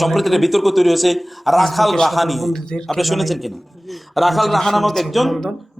সম্প্রতি একটা বিতর্ক তৈরি হয়েছে রাখাল ফেসবুকে রাহা নিয়ে বন্ধুদের আপনি শুনেছেন কিনা? রাখাল রাহা নামক একজন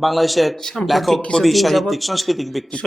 বাংলাদেশের লেখক কবি সাহিত্যিক সাংস্কৃতিক ব্যক্তিত্ব।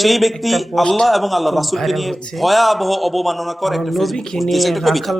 সেই ব্যক্তি আল্লাহ এবং আল্লাহ রাসুলকে নিয়ে ভয়াবহ অবমাননা করে একটা ফেসবুক কবিতা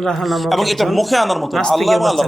এবং এটা মুখে আনার মতো। আল্লাহ এবং আল্লাহ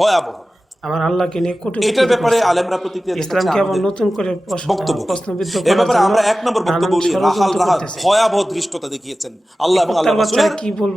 ভয়াবহ। আমার আল্লাহকে নিয়ে কটু এটার ব্যাপারে আলেমরা প্রতিক্রিয়া ইসলামকে আবার নতুন করে বক্তব্য। প্রশ্নবিদ্ধ এ ব্যাপারে আমরা এক নম্বর বক্তব্য বলি ষড়যন্ত্র রাখাল রাহা ভয়াবহ দৃষ্টতা দেখিয়েছেন। আল্লাহ এবং আল্লাহ রাসূলের?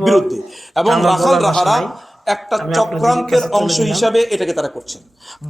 বিরুদ্ধে। এবং ভাষা রাহারা একটা চক্রান্তের অংশ হিসাবে এটাকে তারা করছেন।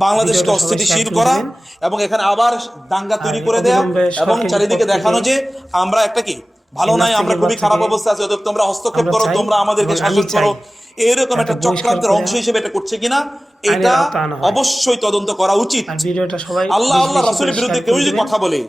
বাংলাদেশকে অস্থিতিশীল করা এবং এখানে আবার দাঙ্গা তৈরি করে দেয়া এবং চারিদিকে দেখানো যে আমরা একটা কি? ভালো নাই আমরা খুবই খারাপ অবস্থা আছে তোমরা হস্তক্ষেপ করো তোমরা আমাদেরকে শাসন করো। এরকম একটা চক্রান্তের অংশ হিসেবে এটা করছে কিনা? এটা। অবশ্যই তদন্ত করা উচিত। আল্লাহ আল্লাহ রাসুলের বিরুদ্ধে কেউ যদি কথা বলে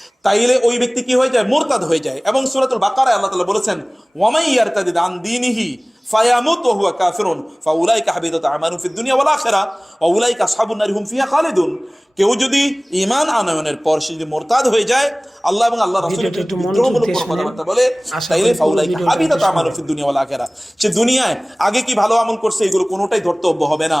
তাইলে ওই ব্যক্তি কি হয়ে যায়? মোরতাদ হয়ে যায়। এবং সুরাতুল বাকারায় আল্লাহ তালা বলেছেন ওয়ামাই ইয়ার তাদের দান দীনিহি ফায়ামুত ওয়া হুয়া কাফিরুন ফাউলাইকা হাবিতাত আমালুহুম ফিদ দুনিয়া ওয়াল আখিরা ওয়া উলাইকা আসহাবুন নারি হুম ফিহা খালিদুন। কেউ যদি ঈমান আনয়নের পর সে যদি মোরতাদ হয়ে যায় আল্লাহ এবং আল্লাহ রাসূলের ভিডিওটা একটু বিরুদ্ধে মনোযোগ বিদ্রোহমূলক দিয়ে কোনো শুনেন। কথাবার্তা বলে তাইলে ফাউলাইকা ভিডিওটা হাবিতাত ফিদ দুনিয়া ওয়াল আখিরা। সে দুনিয়ায় আগে কি ভালো আমল করছে এগুলো কোনোটাই ধর্তব্য হবে না।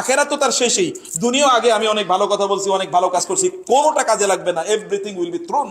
আখেরা তো তার শেষেই। দুনিয়া আগে আমি অনেক ভালো কথা বলছি অনেক ভালো কাজ করছি কোনোটা কাজে লাগবে না। এভরিথিং উইল বি থ্রোন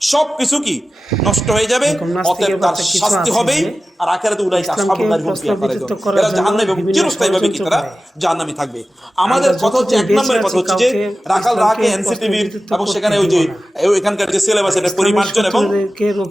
সব কিছু কি নষ্ট হয়ে যাবে? অতএব তার শাস্তি হবেই আর আখেরাতে উলাই নার হুম প্রশ্নবিদ্ধ এরা জাহান্নামে এবং বিভিন্ন চিরস্থায়ীভাবে কি তারা জাহান্নামে থাকবে। আমাদের কথা হচ্ছে এক নম্বরের কথা হচ্ছে যে রাখাল রাকে এনসিটিভির এবং সেখানে ওই যে এখানকার যে সিলেবাস এটা পরিমার্জন এবং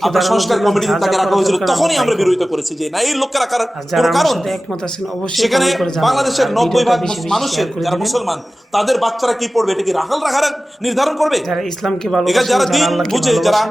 আপনার সংস্কার কমিটিতে তাকে রাখা হয়েছিল তখনই আমরা বিরোধিতা করেছি যে না এই লোককে রাখার কোনো কারণ একমত আছেন অবশ্যই সেখানে। বাংলাদেশের নব্বই ভাগ মানুষের যারা মুসলমান তাদের বাচ্চারা কি পড়বে? এটা কি রাখাল রাখার নির্ধারণ করবে? যারা ইসলামকে যারা দিন বুঝে যারা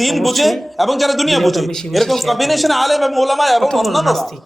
দিন বুঝে এবং যারা দুনিয়া বুঝে। এরকম কম্বিনেশনে আলেম এবং ওলামা এবং নাস্তিক।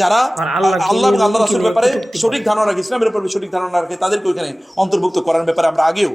যারা আল্লাহ আল্লাহ নবীকে ব্যাপারে সঠিক ধারণা রাখে ইসলামের উপর সঠিক ধারণা রাখে তাদেরকে ওখানে অন্তর্ভুক্ত করার ব্যাপারে আমরা আগেও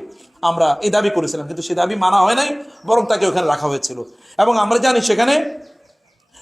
আমরা এই দাবি করেছিলাম। কিন্তু সেই দাবি মানা হয় নাই বরং তাকে ওখানে রাখা হয়েছিল। এবং আমরা জানি সেখানে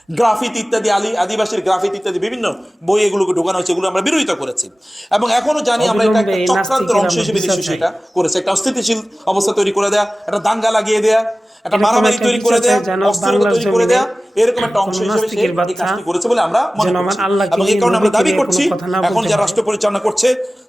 গ্রাফিত ইত্যাদি আলী আদিবাসীর গ্রাফিত ইত্যাদি বিভিন্ন বই এগুলোকে ঢোকানো হয়েছে এগুলো আমরা বিরোধিতা করেছি। এবং এখনও জানি আমরা এটা একটা চক্রান্তের অংশ হিসেবে বিচার সেটা করেছে। একটা অস্থিতিশীল অবস্থা তৈরি করে দেয়া একটা দাঙ্গা লাগিয়ে দেয়া একটা মারামারি তৈরি করে দেয়া অস্থিরতা তৈরি করে দেয়া এরকম একটা অংশ হিসেবে সে এই কাজটি করেছে বলে আমরা মনে করছি। এবং এই কারণে আমরা দাবি করছি এখন যারা রাষ্ট্র পরিচালনা করছে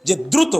যে দ্রুত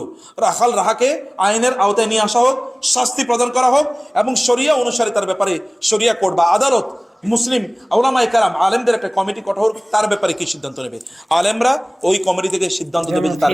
রাখাল রাহাকে আইনের আওতায় নিয়ে আসা হোক শাস্তি প্রদান করা হোক এবং শরিয়া অনুসারে তার ব্যাপারে শরিয়া কোর্ট বা আদালত মুসলিম আউলামায়ে কারাম আলেমদের একটা কমিটি কঠোর তার ব্যাপারে কি সিদ্ধান্ত নেবে? আলেমরা ওই কমিটি থেকে সিদ্ধান্ত নেবে যে তার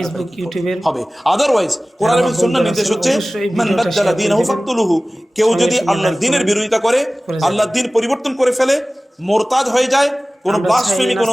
হবে। আদারওয়াইজ কোরআন এবং সুন্নাহর নির্দেশ হচ্ছে মান বাদ্দালা দীনাহু। ফাকতুলুহু। কেউ যদি আল্লাহর দ্বীনের বিরোধিতা করে। আল্লাহর দ্বীন পরিবর্তন করে ফেলে মোরতাদ হয়ে যায় কোন ব্লাসফেমি কোন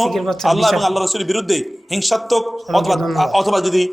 আল্লাহ এবং আল্লাহ রাসূলের বিরুদ্ধে হিংসাত্মক অথবা অথবা যদি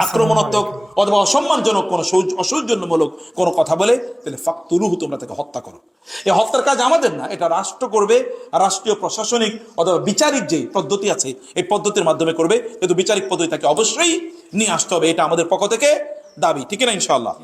আক্রমণাত্মক অথবা অসম্মানজনক কোনো সৌজ- অসৌজন্যমূলক কোনো কথা বলে তাহলে ফাকতুলুহু তোমরা তাকে হত্যা করো। এই হত্যার কাজ আমাদের না এটা রাষ্ট্র করবে রাষ্ট্রীয় প্রশাসনিক অথবা বিচারিক যে পদ্ধতি আছে এই পদ্ধতির মাধ্যমে করবে। কিন্তু বিচারিক পদ্ধতি তাকে অবশ্যই নিয়ে আসতে হবে এটা আমাদের পক্ষ থেকে দাবি ঠিক না ইনশাআল্লাহ?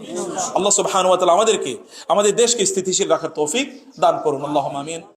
আল্লাহ সুবহানাহু ওয়া তাআলা আমাদেরকে আমাদের দেশকে স্থিতিশীল রাখার তৌফিক দান করুন। আল্লাহ আমিন।